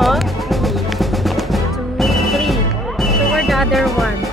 one, two, three. So where the other one?